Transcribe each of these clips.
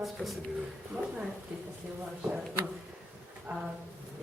вас. Спасибі. Можна кілька слів ще? Ну, а,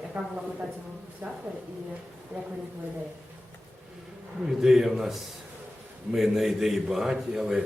яка була мета цього свята і як виникла ідея? Ну, ідея в нас, ми на ідеї багаті, але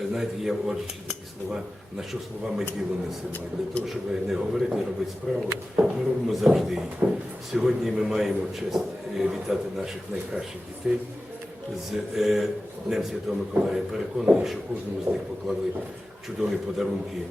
е, знаєте, є от такі слова, на що словами діло несемо. Для того, щоб не говорити, робити справу, ми робимо завжди. Сьогодні ми маємо честь е, вітати наших найкращих дітей з е, Днем Святого Миколая. Переконаний, що кожному з них поклали чудові подарунки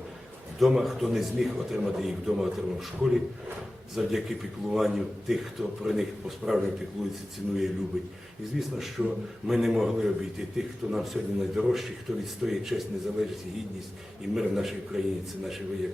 вдома. Хто не зміг отримати їх вдома, отримав в школі завдяки піклуванню тих, хто про них по-справжньому піклується, цінує, любить. І звісно, що ми не могли обійти тих, хто нам сьогодні найдорожчий, хто відстоює честь, незалежність, гідність і мир в нашій країні. Це наші вояки.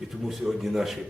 І тому сьогодні наші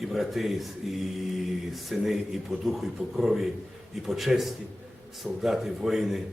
і брати, і сини, і по духу, і по крові, і по честі, солдати, воїни,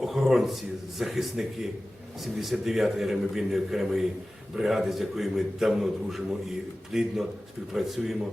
охоронці, захисники 79-ї ремобільної окремої бригади, з якою ми давно дружимо і плідно співпрацюємо.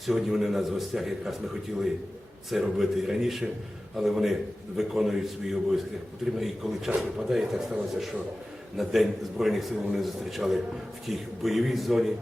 Сьогодні вони у нас в гостях, якраз ми хотіли це робити і раніше, але вони виконують свої обов'язки як потрібно. І коли час випадає, так сталося, що на День Збройних сил вони зустрічали в тій бойовій зоні.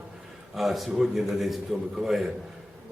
А сьогодні на День Святого Миколая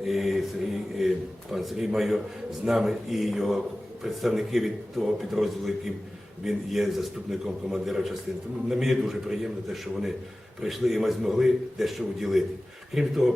е, Сергій, е, пан Сергій Майор з нами і його представники від того підрозділу, яким він є заступником командира частини. Тому мені дуже приємно те, що вони прийшли і ми змогли дещо уділити. Крім того,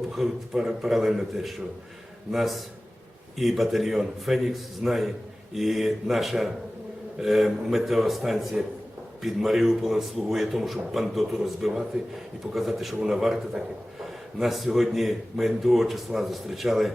паралельно те, що нас і батальйон Фенікс знає, і наша е, метеостанція під Маріуполем слугує тому, щоб бандоту розбивати і показати, що вона варта так. як Нас сьогодні, ми 2 числа зустрічали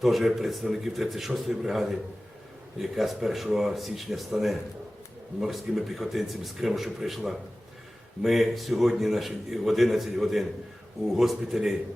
теж представників 36-ї бригади, яка з 1 січня стане морськими піхотинцями з Криму, що прийшла. Ми сьогодні наші в 11 годин у госпіталі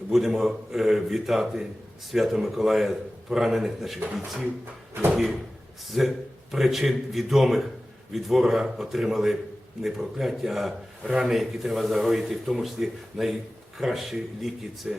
будемо е, вітати Свято Миколая поранених наших бійців, які з причин відомих від ворога отримали не прокляття, а рани, які треба загоїти, в тому числі найкращі ліки це,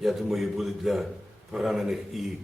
я думаю, будуть для поранених і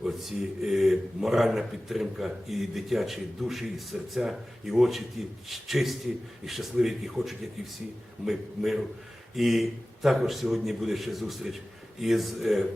оці е, моральна підтримка, і дитячі душі, і серця, і очі ті чисті і щасливі, які хочуть, як і всі, ми миру. І також сьогодні буде ще зустріч із е,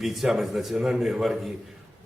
бійцями з Національної гвардії.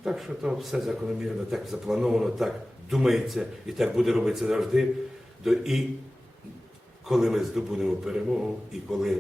Так що то все закономірно, так заплановано, так думається і так буде робитися завжди. До- І коли ми здобудемо перемогу, і коли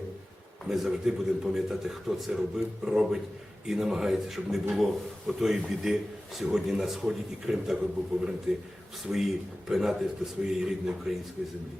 ми завжди будемо пам'ятати, хто це робив, робить і намагається, щоб не було отої біди сьогодні на сході, і Крим також був повернути в свої пенати до своєї рідної української землі.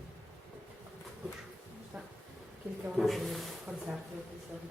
Прошу. Кілька підходить.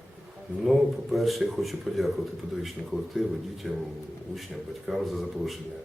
Ну, по-перше, я хочу подякувати педагогічному колективу, дітям, учням, батькам за запрошення.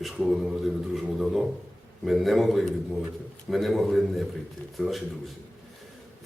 І школу ми дружимо давно. Ми не могли їм відмовити, ми не могли не прийти. Це наші друзі.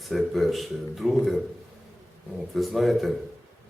Це перше. Друге, от, ви знаєте,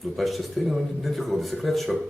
тут в нашій частині ну, не для кого не секрет, що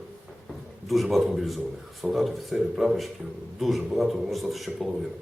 дуже багато мобілізованих солдат, офіцерів, прапорщиків, дуже багато, можна сказати, що половина.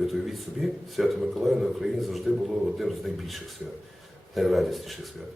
І собі, свято Миколая на Україні завжди було одним з найбільших свят, найрадісніших свят.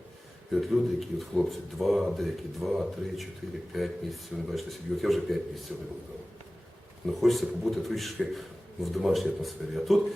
І от люди, які от хлопці, два, деякі, два, три, чотири, п'ять місяців, не бачите собі, от я вже п'ять місяців не був вдома. Ну хочеться побути трішки ну, в домашній атмосфері. А тут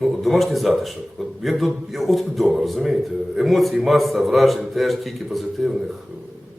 ну, домашній затишок. От як, до, от вдома, розумієте? Емоцій, маса, вражень теж тільки позитивних.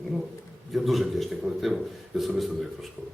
Ну, я дуже вдячний колективу і особисто директор школи.